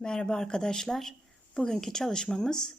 Merhaba arkadaşlar. Bugünkü çalışmamız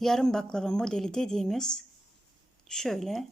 yarım baklava modeli dediğimiz şöyle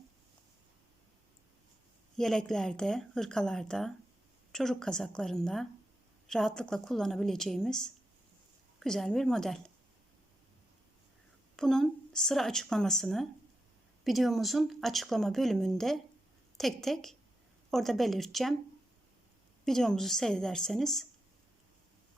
yeleklerde, hırkalarda, çocuk kazaklarında rahatlıkla kullanabileceğimiz güzel bir model. Bunun sıra açıklamasını videomuzun açıklama bölümünde tek tek orada belirteceğim. Videomuzu seyrederseniz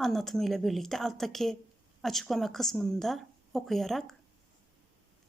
anlatımıyla birlikte alttaki açıklama kısmını da okuyarak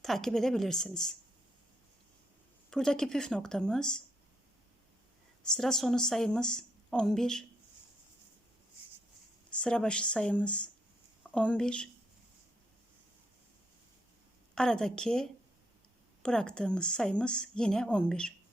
takip edebilirsiniz. Buradaki püf noktamız sıra sonu sayımız 11 sıra başı sayımız 11 aradaki bıraktığımız sayımız yine 11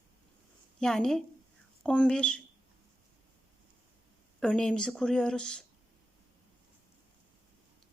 yani 11 örneğimizi kuruyoruz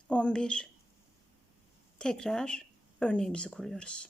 11 tekrar örneğimizi kuruyoruz.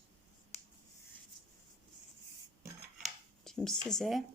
Şimdi size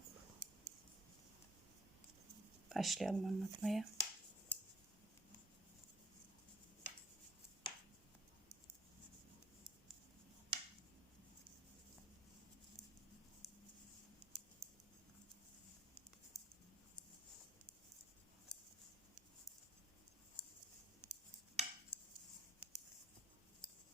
başlayalım anlatmaya.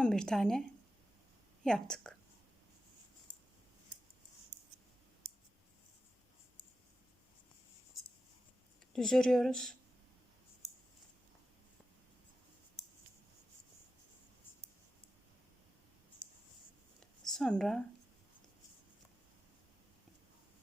11 tane yaptık. Düz örüyoruz. Sonra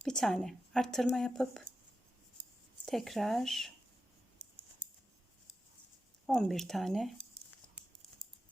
bir tane arttırma yapıp tekrar 11 tane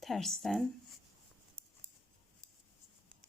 tersten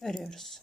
örüyoruz.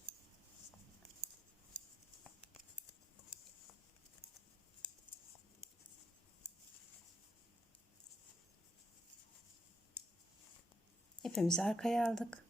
İpimizi arkaya aldık.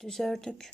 Düz ördük.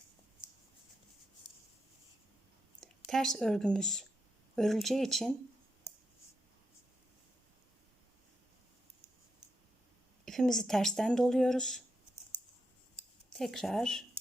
Ters örgümüz örüleceği için ipimizi tersten doluyoruz. Tekrar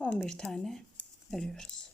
on bir tane örüyoruz.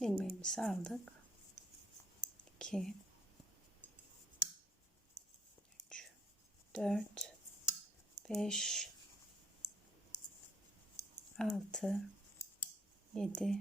İlmeğimizi aldık. 2 3 4 5 6 7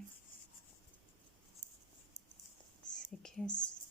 8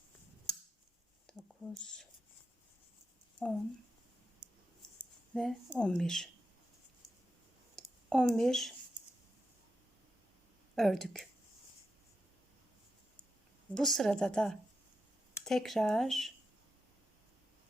9 10 ve 11 11 ördük. Bu sırada da tekrar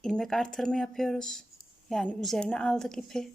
ilmek artırma yapıyoruz. Yani üzerine aldık ipi.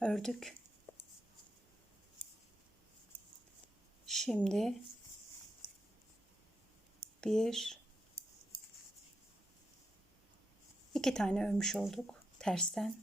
Ördük. Şimdi bir iki tane örmüş olduk tersten.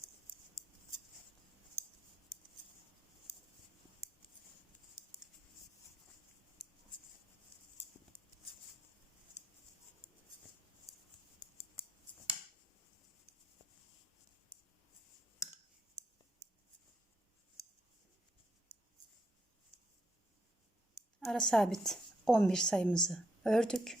Ara sabit 11 sayımızı ördük.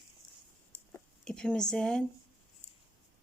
İpimizin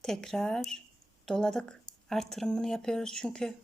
tekrar doladık. Artırımını yapıyoruz çünkü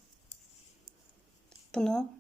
bunu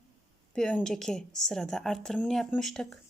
bir önceki sırada artırımını yapmıştık.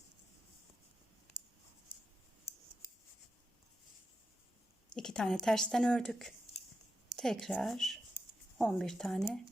İki tane tersten ördük. Tekrar 11 tane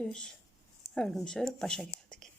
düz örgümüzü örüp başa geldik.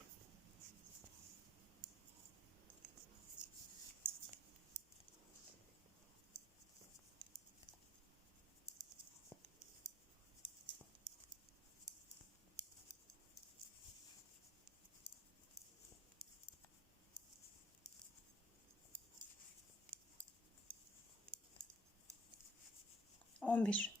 On bir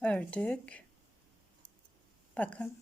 ördük. Bakın.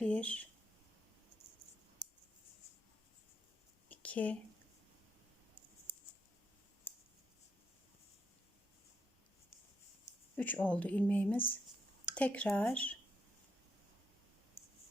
Bir, iki, üç oldu ilmeğimiz. Tekrar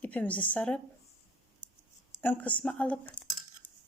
ipimizi sarıp ön kısmı alıp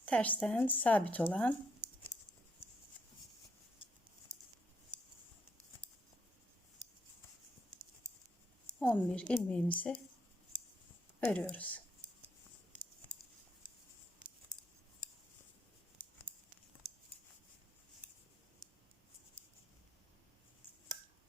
tersten sabit olan 11 ilmeğimizi örüyoruz.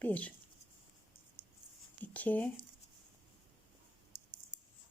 Bir, iki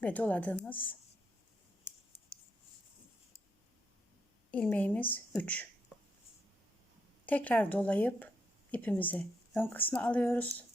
ve doladığımız ilmeğimiz 3. Tekrar dolayıp ipimizi ön kısmı alıyoruz.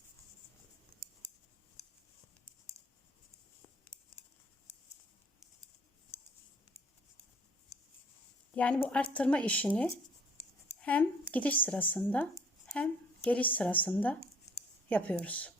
Yani bu arttırma işini hem gidiş sırasında hem geliş sırasında yapıyoruz.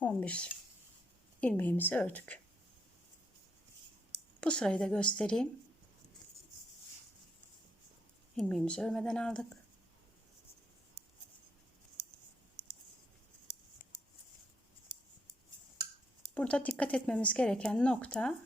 11 ilmeğimizi ördük. Bu sırayı da göstereyim. İlmeğimizi örmeden aldık. Burada dikkat etmemiz gereken nokta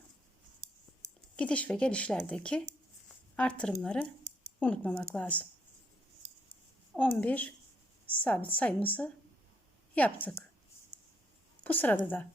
gidiş ve gelişlerdeki artırımları unutmamak lazım. 11 sabit sayımızı yaptık. Bu sırada da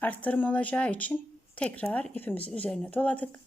arttırım olacağı için tekrar ipimizi üzerine doladık.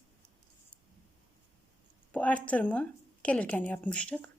Bu arttırımı gelirken yapmıştık.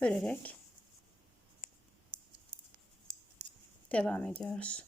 Örerek devam ediyoruz.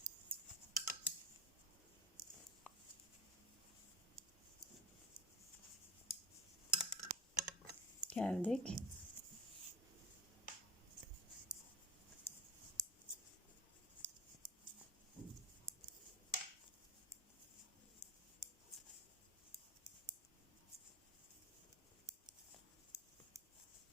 Geldik.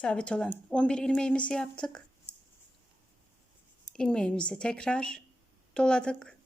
sabit olan 11 ilmeğimizi yaptık. İlmeğimizi tekrar doladık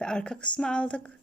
ve arka kısmı aldık.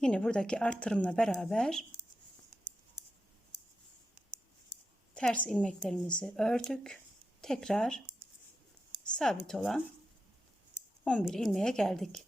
Yine buradaki arttırımla beraber ters ilmeklerimizi ördük. Tekrar sabit olan 11 ilmeğe geldik.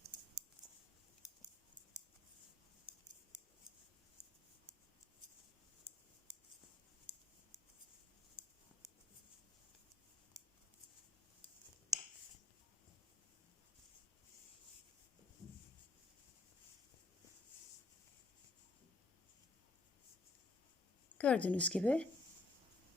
Gördüğünüz gibi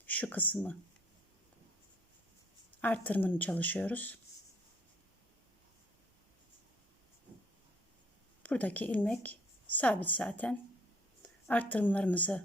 şu kısmı arttırmanı çalışıyoruz. Buradaki ilmek sabit zaten. Arttırımlarımızı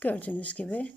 gördüğünüz gibi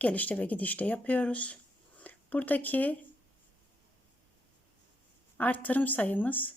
gelişte ve gidişte yapıyoruz. Buradaki arttırım sayımız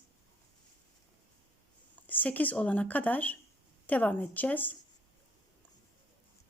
8 olana kadar devam edeceğiz.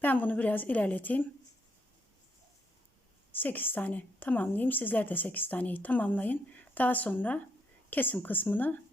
Ben bunu biraz ilerleteyim. 8 tane tamamlayayım. Sizler de 8 taneyi tamamlayın. Daha sonra kesim kısmını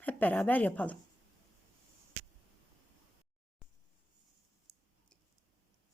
hep beraber yapalım.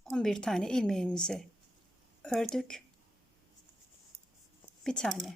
On bir tane ilmeğimizi ördük. Bir tane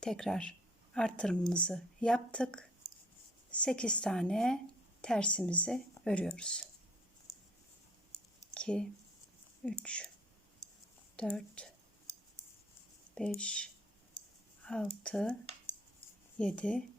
tekrar artırımımızı yaptık. 8 tane tersimizi örüyoruz. 2 3 4 5 6 7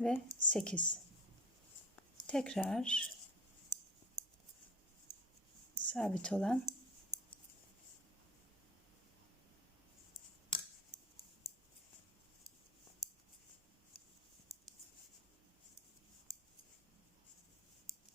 ve 8 tekrar sabit olan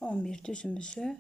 on bir düzümüzü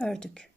ördük.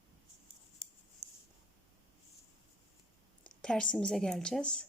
Tersimize geleceğiz.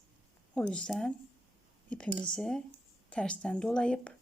O yüzden ipimizi tersten dolayıp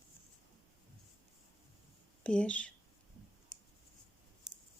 1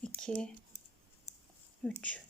2 3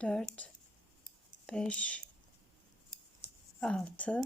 4 5 6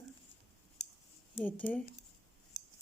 7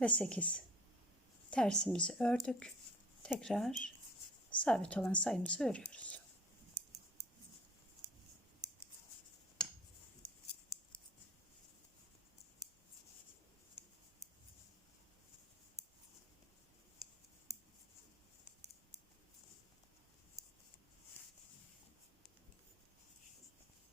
ve 8 tersimizi ördük. Tekrar sabit olan sayımızı örüyoruz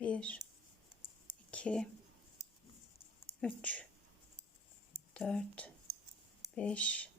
Bir, iki, üç, dört, beş,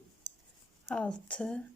altı,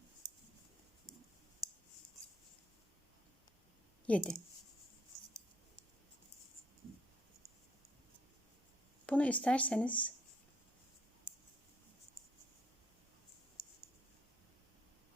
yedi. Bunu isterseniz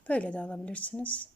böyle de alabilirsiniz.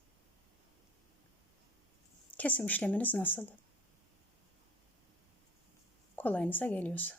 Kesim işleminiz nasıl? Kolayınıza geliyorsa.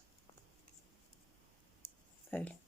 Böyle.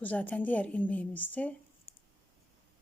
Bu zaten diğer ilmeğimizdi.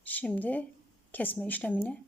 Şimdi kesme işlemini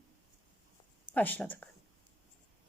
başladık.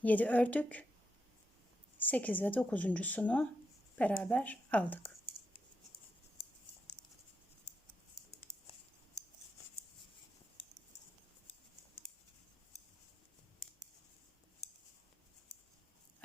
7 ördük. 8 ve 9.sunu beraber aldık.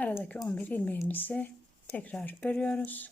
Aradaki 11 ilmeğimizi tekrar örüyoruz.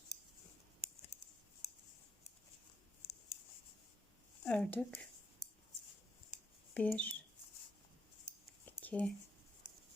Ördük. 1 2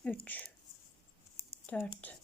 3 4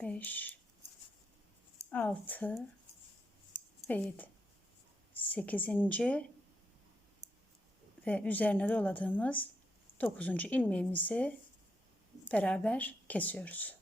5 6 ve 7 8. ve üzerine doladığımız 9. ilmeğimizi beraber kesiyoruz.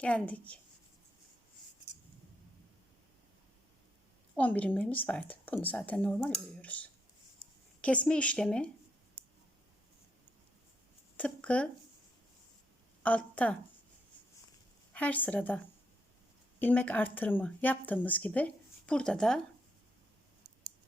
Geldik. 11 ilmeğimiz vardı. Bunu zaten normal örüyoruz. Kesme işlemi tıpkı altta her sırada ilmek arttırımı yaptığımız gibi burada da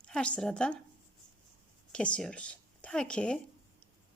her sırada kesiyoruz. Ta ki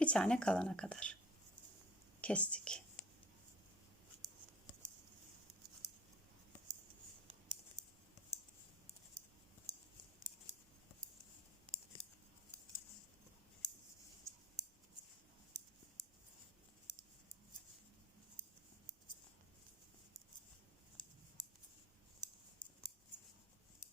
bir tane kalana kadar kestik.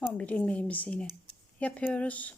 11 ilmeğimizi yine yapıyoruz.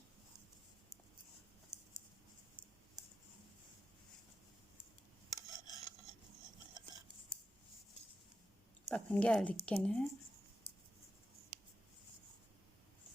Bakın geldik gene.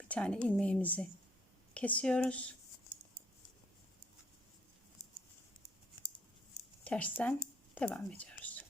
Bir tane ilmeğimizi kesiyoruz. Tersten devam ediyoruz.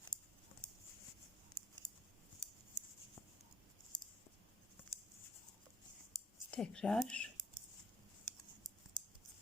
Tekrar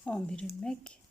11 ilmek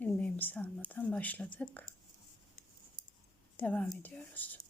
ilmeğimizi almadan başladık. Devam ediyoruz.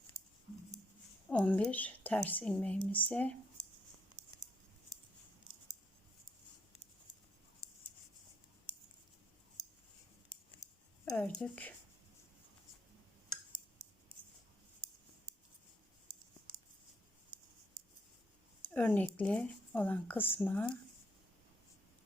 11 ters ilmeğimizi ördük. Örnekli olan kısma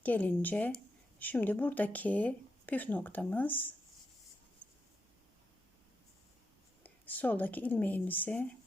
gelince şimdi buradaki püf noktamız soldaki ilmeğimizi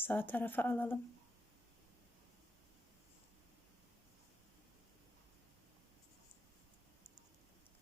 sağ tarafa alalım.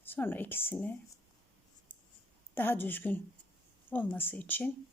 Sonra ikisini daha düzgün olması için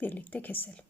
birlikte keselim.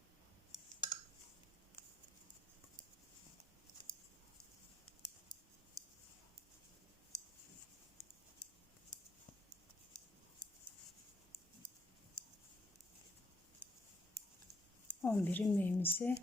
11 ilmeğimizi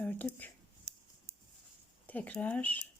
ördük. Tekrar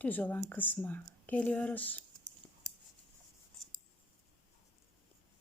düz olan kısma geliyoruz.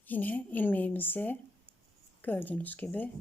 Yine ilmeğimizi gördüğünüz gibi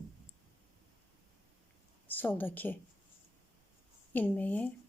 soldaki ilmeği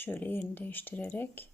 şöyle yerini değiştirerek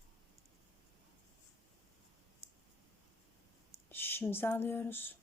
şişimizi alıyoruz.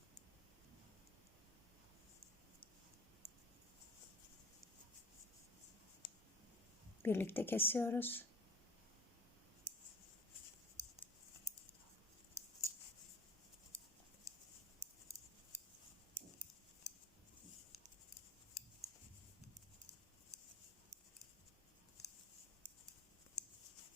Birlikte kesiyoruz.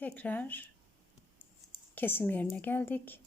Tekrar kesim yerine geldik.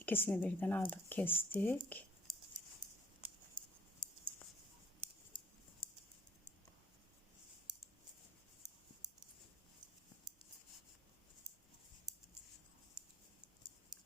İkisini birden aldık, kestik.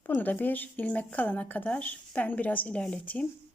Bunu da bir ilmek kalana kadar ben biraz ilerleteyim.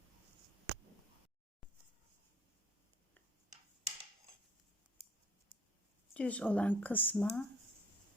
Düz olan kısma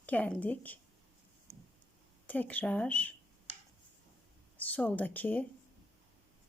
geldik. Tekrar soldaki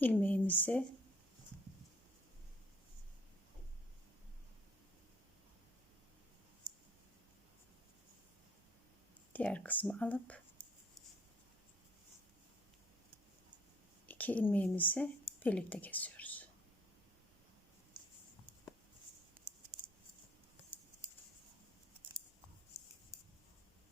ilmeğimizi diğer kısmı alıp iki ilmeğimizi birlikte kesiyoruz.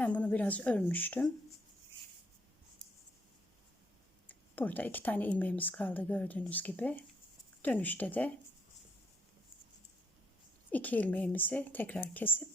Ben bunu biraz örmüştüm. Burada iki tane ilmeğimiz kaldı gördüğünüz gibi. Dönüşte de iki ilmeğimizi tekrar kesip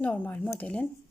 normal modelin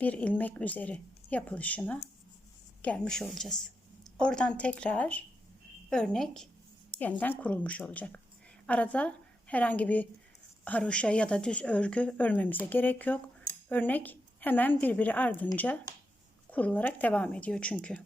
bir ilmek üzeri yapılışına gelmiş olacağız. Oradan tekrar örnek yeniden kurulmuş olacak. Arada herhangi bir haroşa ya da düz örgü örmemize gerek yok. Örnek hemen birbiri ardınca kurularak devam ediyor çünkü.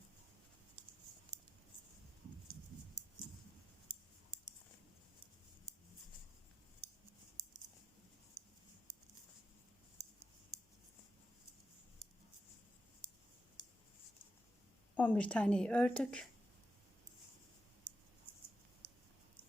On bir taneyi ördük.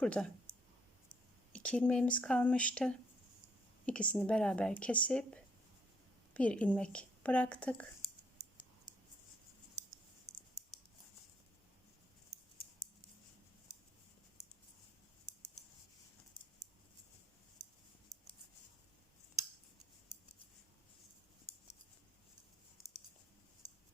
Burada iki ilmeğimiz kalmıştı. İkisini beraber kesip bir ilmek bıraktık.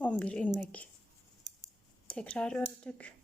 On bir ilmek tekrar ördük.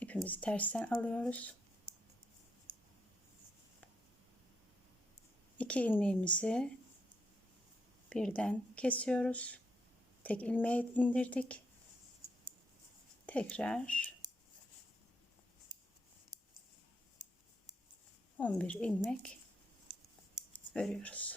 İpimizi tersten alıyoruz. İki ilmeğimizi birden kesiyoruz. Tek ilmeği indirdik. Tekrar 11 ilmek örüyoruz.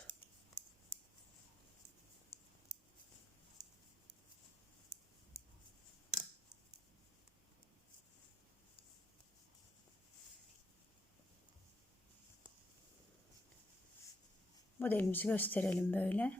Modelimizi gösterelim böyle.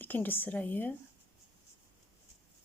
İkinci sırayı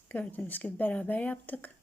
gördüğünüz gibi beraber yaptık.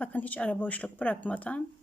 Bakın hiç ara boşluk bırakmadan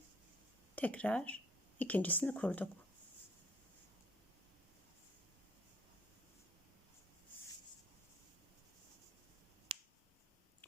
tekrar ikincisini kurduk.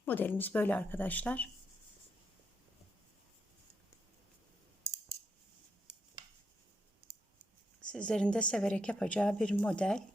Modelimiz böyle arkadaşlar. Sizlerin de severek yapacağı bir model.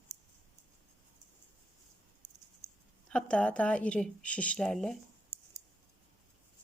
Hatta daha iri şişlerle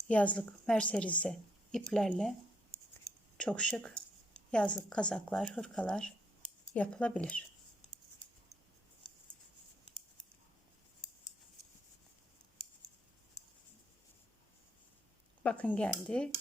yazlık merserize iplerle çok şık yazlık kazaklar, hırkalar yapılabilir. Bakın geldik.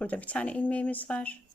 Burada bir tane ilmeğimiz var.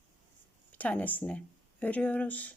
Bir tanesini örüyoruz.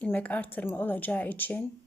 İlmek artırma olacağı için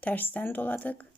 tersten doladık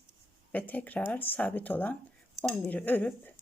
ve tekrar sabit olan 11'i örüp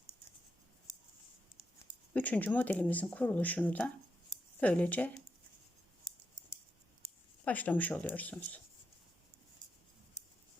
3. modelimizin kuruluşunu da böylece başlamış oluyorsunuz.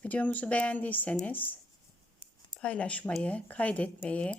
Videomuzu beğendiyseniz paylaşmayı, kaydetmeyi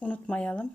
unutmayalım.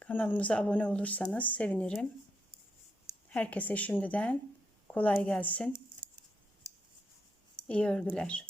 Kanalımıza abone olursanız sevinirim. Herkese şimdiden kolay gelsin. İyi örgüler.